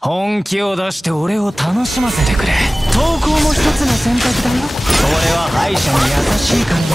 本気を出して俺を楽しませてくれ。投稿も一つの選択だよ。俺は敗者に優しいからね。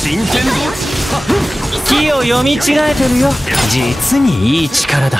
真剣木を読み違えてるよ。実にいい力だ。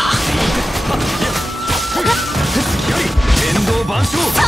天道万象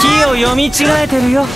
木を読み違えてるよ。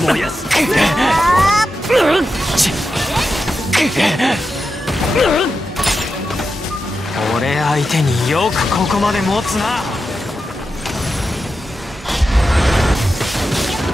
燃やす俺相手によくここまで持つな。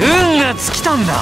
運が尽きたんだ。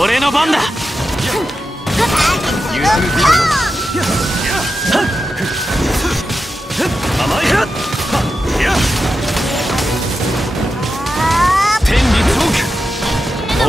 俺の番だ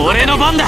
俺の番だ。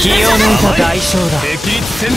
気を抜いた代償だ敵立戦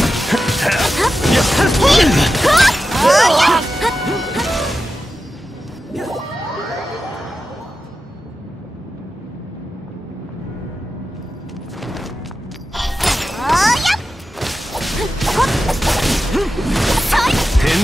天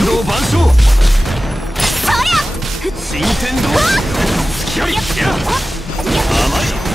道万象。新天道。突きあり。や甘い。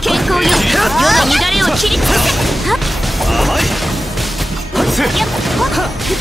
健康よ世の乱れを切りつけ甘い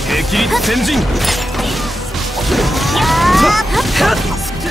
敵立先陣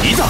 いざ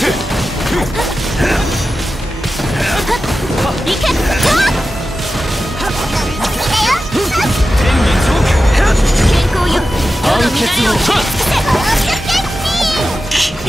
君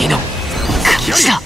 の勝ちだ